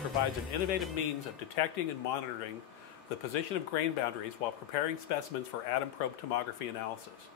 provides an innovative means of detecting and monitoring the position of grain boundaries while preparing specimens for atom probe tomography analysis.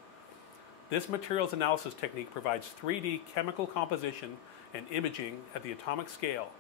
This materials analysis technique provides 3D chemical composition and imaging at the atomic scale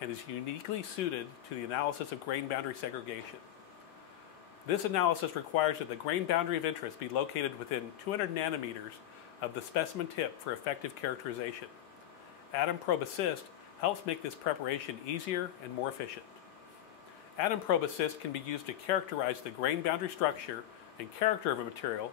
and is uniquely suited to the analysis of grain boundary segregation. This analysis requires that the grain boundary of interest be located within 200 nanometers of the specimen tip for effective characterization. Atom Probe Assist helps make this preparation easier and more efficient. Atom Probe Assist can be used to characterize the grain boundary structure and character of a material,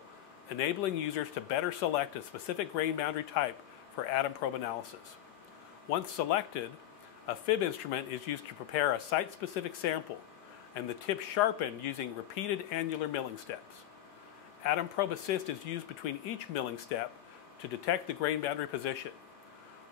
enabling users to better select a specific grain boundary type for atom probe analysis. Once selected, a FIB instrument is used to prepare a site-specific sample and the tip sharpened using repeated annular milling steps. Atom Probe Assist is used between each milling step to detect the grain boundary position.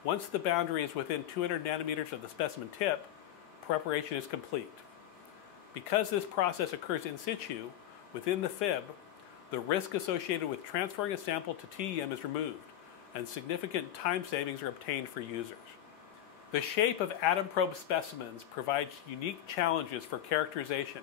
Once the boundary is within 200 nanometers of the specimen tip, preparation is complete. Because this process occurs in situ, within the FIB, the risk associated with transferring a sample to TEM is removed, and significant time savings are obtained for users. The shape of atom probe specimens provides unique challenges for characterization,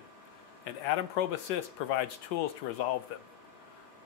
and Atom Probe Assist provides tools to resolve them.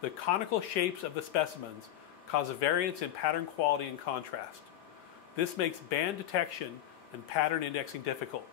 The conical shapes of the specimens cause a variance in pattern quality and contrast. This makes band detection and pattern indexing difficult.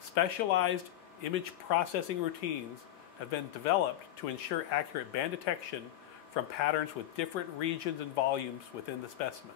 Specialized image processing routines have been developed to ensure accurate band detection from patterns with different regions and volumes within the specimen.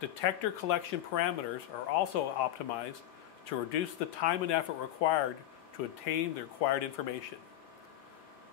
Detector collection parameters are also optimized to reduce the time and effort required to obtain the required information.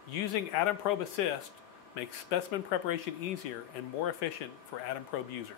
Using Atom Probe Assist makes specimen preparation easier and more efficient for Atom Probe users.